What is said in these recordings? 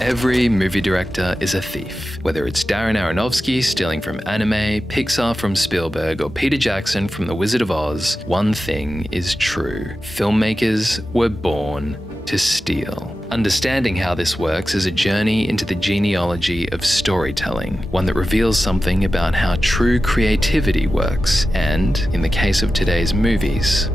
Every movie director is a thief. Whether it's Darren Aronofsky stealing from anime, Pixar from Spielberg, or Peter Jackson from The Wizard of Oz, one thing is true. Filmmakers were born to steal. Understanding how this works is a journey into the genealogy of storytelling, one that reveals something about how true creativity works, and, in the case of today's movies,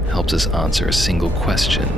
helps us answer a single question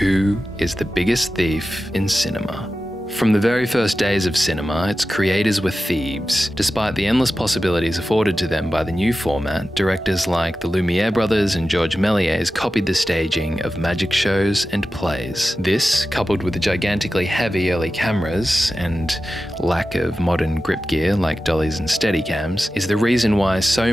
Who is the biggest thief in cinema? From the very first days of cinema, its creators were thieves. Despite the endless possibilities afforded to them by the new format, directors like the Lumiere brothers and Georges Méliès copied the staging of magic shows and plays. This, coupled with the gigantically heavy early cameras and lack of modern grip gear like dollies and steadicams, is the reason why so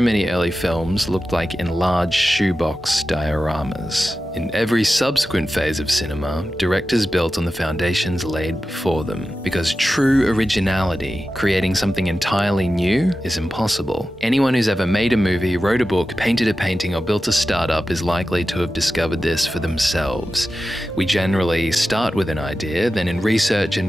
many early films looked like enlarged shoebox dioramas. In every subsequent phase of cinema, directors built on the foundations laid before them, because true originality, creating something entirely new, is impossible. Anyone who's ever made a movie, wrote a book, painted a painting, or built a startup is likely to have discovered this for themselves. We generally start with an idea, then in research and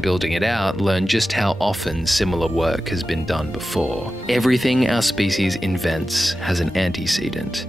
building it out, learn just how often similar work has been done before. Everything our species invents has an antecedent.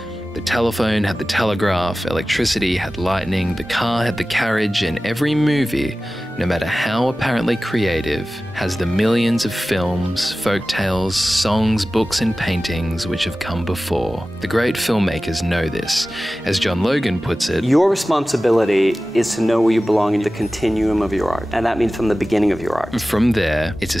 The telephone had the telegraph, electricity had lightning, the car had the carriage, and every movie, no matter how apparently creative, has the millions of films, folk tales, songs, books, and paintings which have come before. The great filmmakers know this. As John Logan puts it, Your responsibility is to know where you belong in the continuum of your art, and that means from the beginning of your art. From there, it's a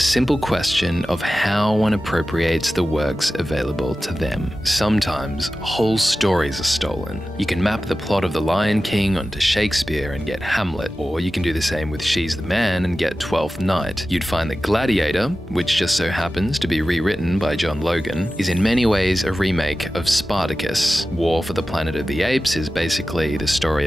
simple question of how one appropriates the works available to them. Sometimes whole stories are stolen. You can map the plot of The Lion King onto Shakespeare and get Hamlet, or you can do the same with She's the Man and get Twelfth Night. You'd find that Gladiator, which just so happens to be rewritten by John Logan, is in many ways a remake of Spartacus. War for the Planet of the Apes is basically the story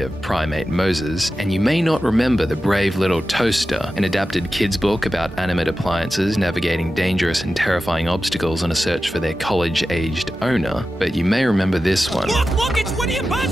of primate Moses, and you may not remember The Brave Little Toaster, an adapted kids' book about animate appliances navigating dangerous and terrifying obstacles on a search for their college aged owner, but you may remember this one. Look, look, it's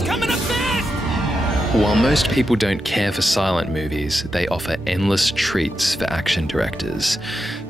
coming up fast! While most people don't care for silent movies, they offer endless treats for action directors.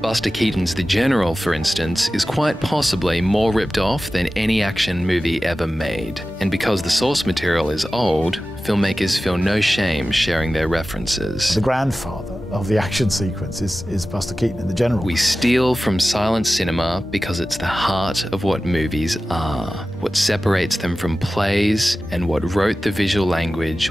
Buster Keaton's The General, for instance, is quite possibly more ripped off than any action movie ever made. And because the source material is old, filmmakers feel no shame sharing their references. The grandfather of the action sequence is, is Buster Keaton in The General. We steal from silent cinema because it's the heart of what movies are, what separates them from plays, and what wrote the visual language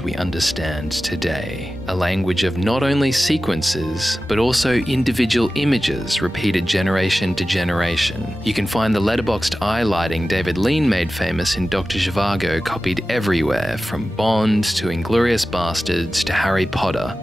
we understand today. A language of not only sequences, but also individual images repeated generation to generation. You can find the letterboxed eye lighting David Lean made famous in Dr. Zhivago copied everywhere, from Bond to Inglourious Basterds to Harry Potter.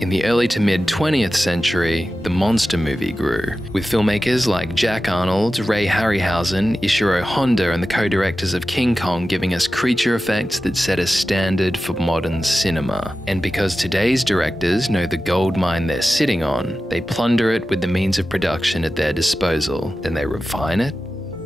In the early to mid 20th century, the monster movie grew, with filmmakers like Jack Arnold, Ray Harryhausen, Ishiro Honda, and the co directors of King Kong giving us creature effects that set a standard for modern cinema. And because today's directors know the gold mine they're sitting on, they plunder it with the means of production at their disposal. Then they refine it,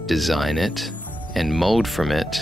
design it, and mold from it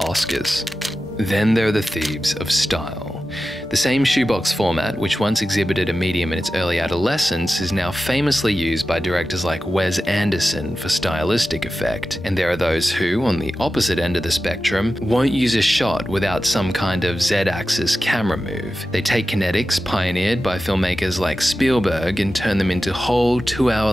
Oscars. Then there are the thieves of style. The same shoebox format, which once exhibited a medium in its early adolescence, is now famously used by directors like Wes Anderson for stylistic effect. And there are those who, on the opposite end of the spectrum, won't use a shot without some kind of Z axis camera move. They take kinetics pioneered by filmmakers like Spielberg and turn them into whole two hour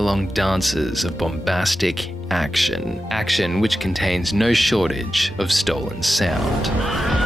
long dances of bombastic action. Action which contains no shortage of stolen sound.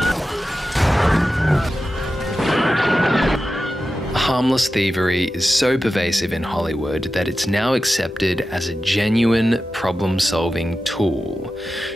Harmless thievery is so pervasive in Hollywood that it's now accepted as a genuine problem solving tool.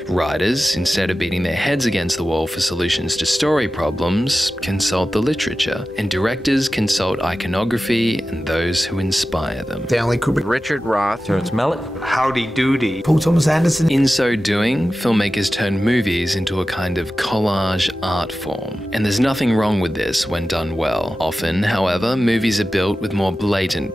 Writers, instead of beating their heads against the wall for solutions to story problems, consult the literature, and directors consult iconography and those who inspire them. Stanley Kubrick, Richard Roth, Terrence Malick, Howdy Doody, Paul Thomas Anderson. In so doing, filmmakers turn movies into a kind of collage art form. And there's nothing wrong with this when done well. Often, however, However, movies are built with more blatant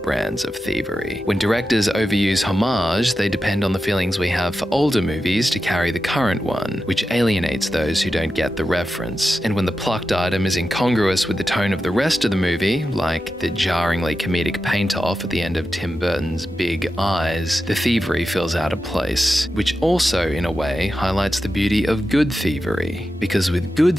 brands of thievery. When directors overuse homage, they depend on the feelings we have for older movies to carry the current one, which alienates those who don't get the reference. And when the plucked item is incongruous with the tone of the rest of the movie, like the jarringly comedic paint off at the end of Tim Burton's Big Eyes, the thievery feels out of place, which also, in a way, highlights the beauty of good thievery. Because with good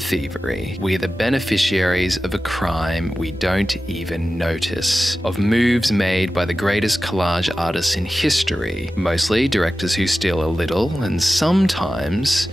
thievery, we are the beneficiaries of a crime we don't even notice, of moves made by the greatest collage artists in history, mostly directors who steal a little, and sometimes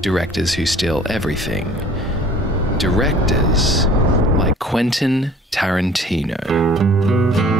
directors who steal everything. Directors like Quentin Tarantino.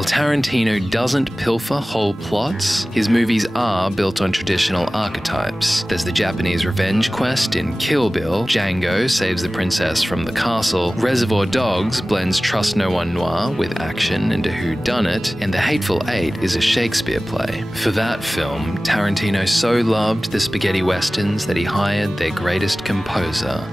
While Tarantino doesn't pilfer whole plots, his movies are built on traditional archetypes. There's the Japanese revenge quest in Kill Bill, Django saves the princess from the castle, Reservoir Dogs blends trust no one noir with action and a whodunit, and The Hateful Eight is a Shakespeare play. For that film, Tarantino so loved the spaghetti westerns that he hired their greatest composer.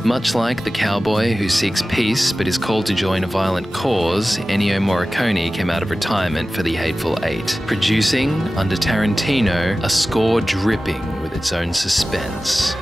Much like the cowboy who seeks peace but is called to join a violent cause, Ennio Morricone came out of retirement for The Hateful Eight, producing, under Tarantino, a score dripping with its own suspense.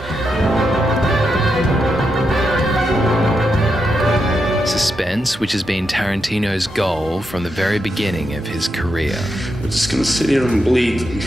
Suspense, which has been Tarantino's goal from the very beginning of his career. We're just gonna sit here and bleed.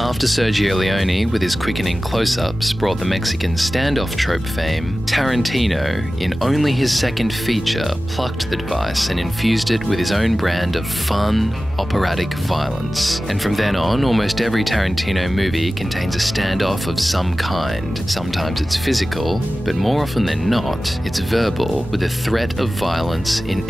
After Sergio Leone, with his quickening close ups, brought the Mexican standoff trope fame, Tarantino, in only his second feature, plucked the device and infused it with his own brand of fun, operatic violence. And from then on, almost every Tarantino movie contains a standoff of some kind. Sometimes it's physical, but more often than not, it's verbal, with a threat of violence in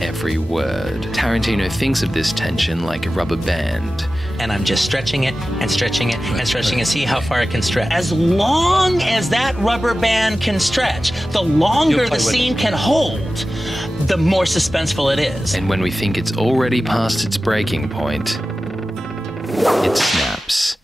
every word. Tarantino thinks of this tension like a rubber band. And I'm just stretching it and stretching it and stretching it, see how far it can stretch. As long as that rubber band can stretch, the longer the scene can hold, the more suspenseful it is. And when we think it's already past its breaking point, it snaps.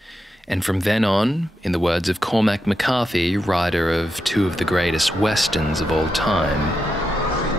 And from then on, in the words of Cormac McCarthy, writer of two of the greatest westerns of all time,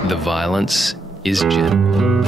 the violence is general.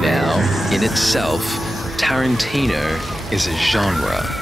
Now, in itself, Tarantino is a genre.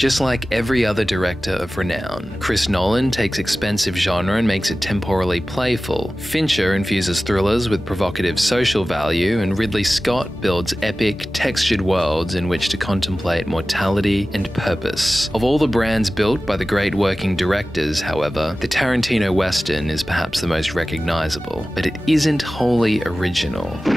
Just like every other director of renown, Chris Nolan takes expensive genre and makes it temporally playful. Fincher infuses thrillers with provocative social value, and Ridley Scott builds epic, textured worlds in which to contemplate mortality and purpose. Of all the brands built by the great working directors, however, the Tarantino Western is perhaps the most recognizable, but it isn't wholly original.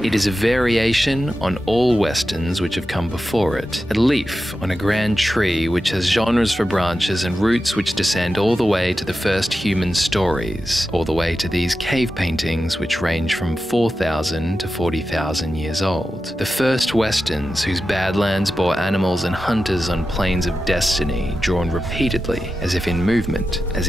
It is a variation on all westerns which have come before it, a leaf on a grand tree which has genres for branches and roots which descend all the way to the first human stories, all the way to these cave paintings which range from 4,000 to 40,000 years old. The first westerns whose badlands bore animals and hunters on plains of destiny, drawn repeatedly, as if in movement, as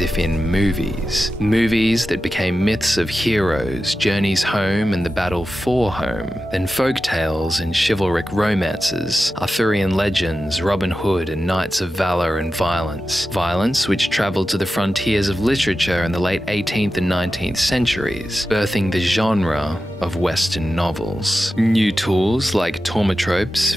if in movies. Movies that became myths of heroes, journeys home, and the battle for home, then folk tales and chivalric romances, Arthurian legends, Robin Hood, and knights of valor and violence. Violence which travelled to the frontiers of literature in the late 18th and 19th centuries, birthing the genre of Western novels. New tools like thaumatropes,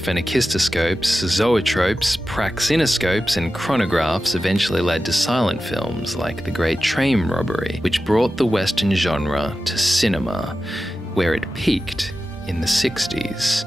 phenakistoscopes, zoetropes, praxinoscopes, and chronographs eventually led to silent films like The Great Train Robbery, which brought the Western genre to cinema, where it peaked in the 60s.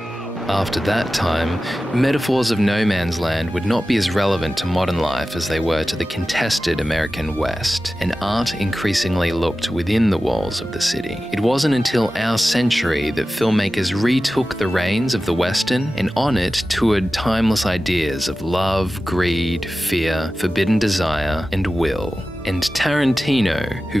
After that time, metaphors of no man's land would not be as relevant to modern life as they were to the contested American West, and art increasingly looked within the walls of the city. It wasn't until our century that filmmakers retook the reins of the Western and on it toured timeless ideas of love, greed, fear, forbidden desire, and will and Tarantino, who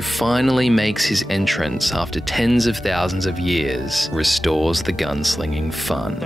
finally makes his entrance after tens of thousands of years, restores the gunslinging fun.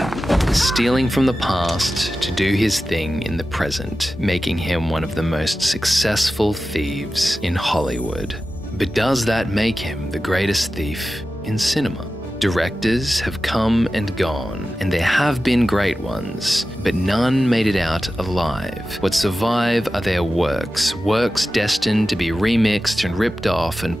Stealing from the past to do his thing in the present, making him one of the most successful thieves in Hollywood. But does that make him the greatest thief in cinema? Directors have come and gone, and there have been great ones, but none made it out alive. What survive are their works, works destined to be remixed and ripped off and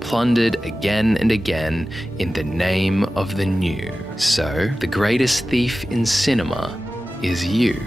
plundered again and again in the name of the new. So, the greatest thief in cinema is you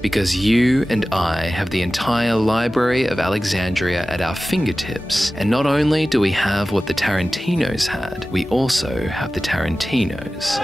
because you and I have the entire library of Alexandria at our fingertips. And not only do we have what the Tarantinos had, we also have the Tarantinos.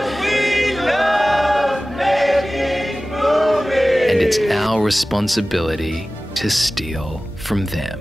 And it's our responsibility to steal from them.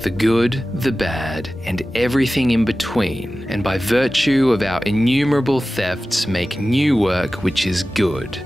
The good, the bad, and everything in between, and by virtue of our innumerable thefts, make new work which is good.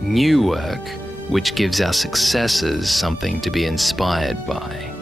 New work which gives our successors something to be inspired by.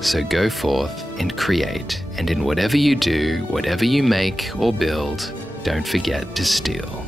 So go forth and create, and in whatever you do, whatever you make or build, don't forget to steal.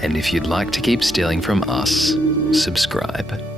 And if you'd like to keep stealing from us, subscribe.